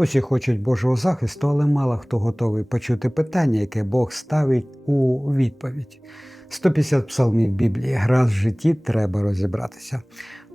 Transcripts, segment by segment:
Усі хочуть Божого захисту, але мало хто готовий почути питання, яке Бог ставить у відповідь. 150 псалмів Біблії. Раз в житті треба розібратися.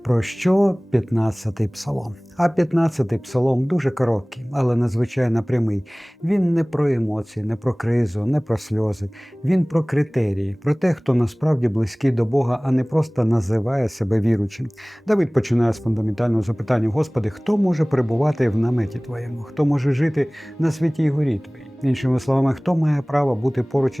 Про що 15-й псалом? А 15-й псалом дуже короткий, але надзвичайно прямий. Він не про емоції, не про кризу, не про сльози. Він про критерії, про те, хто насправді близький до Бога, а не просто називає себе віручим. Давид починає з фундаментального запитання: Господи, хто може перебувати в наметі Твоєму? Хто може жити на святій горі Твоїй? Іншими словами, хто має право бути поруч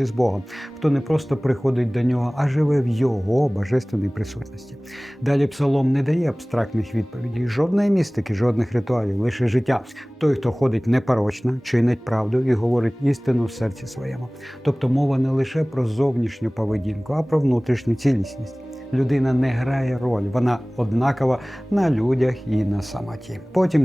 із Богом, хто не просто приходить до нього, а живе в його божественній присутності. Далі псалом не дає абстрактних відповідей, жодної містики, жодних ритуалів, лише життя. Той, хто ходить непорочно, чинить правду і говорить істину в серці своєму. Тобто мова не лише про зовнішню поведінку, а про внутрішню цілісність. Людина не грає роль, вона однакова на людях і на самоті. Потім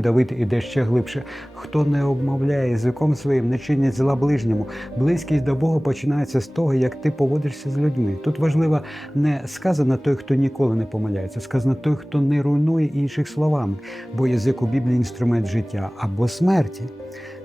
Давид іде ще глибше. Хто не обмовляє язиком своїм, не чинить зла ближньому. Близькість до Бога починається з того, як ти поводишся з людьми. Тут важливо не сказано той, хто ніколи не помиляється, сказано той, хто не руйнує інших словами, бо язик у Біблії інструмент життя або смерті.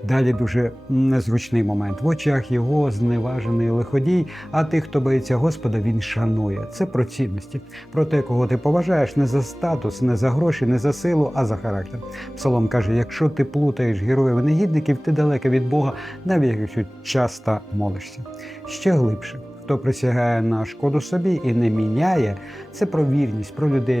Далі дуже незручний момент. В очах його зневажений лиходій, а тих, хто боїться Господа, він шанує. Це про цінності, про те, кого ти поважаєш не за статус, не за гроші, не за силу, а за характер. Псалом каже: якщо ти плутаєш героїв і негідників, ти далеко від Бога, навіть якщо часто молишся. Ще глибше. Хто присягає на шкоду собі і не міняє, це про вірність, про людей,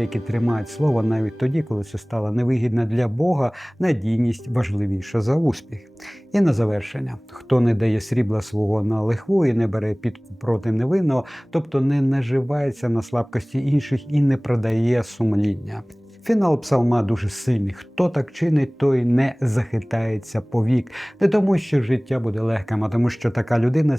які тримають слово навіть тоді, коли це стало невигідно для Бога, надійність важливіша за успіх. І на завершення, хто не дає срібла свого на лихву і не бере під проти невинного, тобто не наживається на слабкості інших і не продає сумління. Фінал псалма дуже сильний. Хто так чинить, той не захитається повік. Не тому, що життя буде легким, а тому, що така людина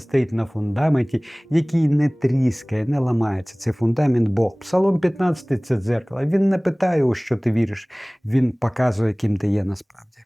стоїть на фундаменті, який не тріскає, не ламається. Це фундамент Бог. Псалом 15 це дзеркало. Він не питає, у що ти віриш, він показує, ким ти є насправді.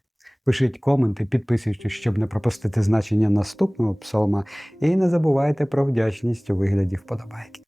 Пишіть коменти, підписуйтесь, щоб не пропустити значення наступного псалма. І не забувайте про вдячність у вигляді вподобайки.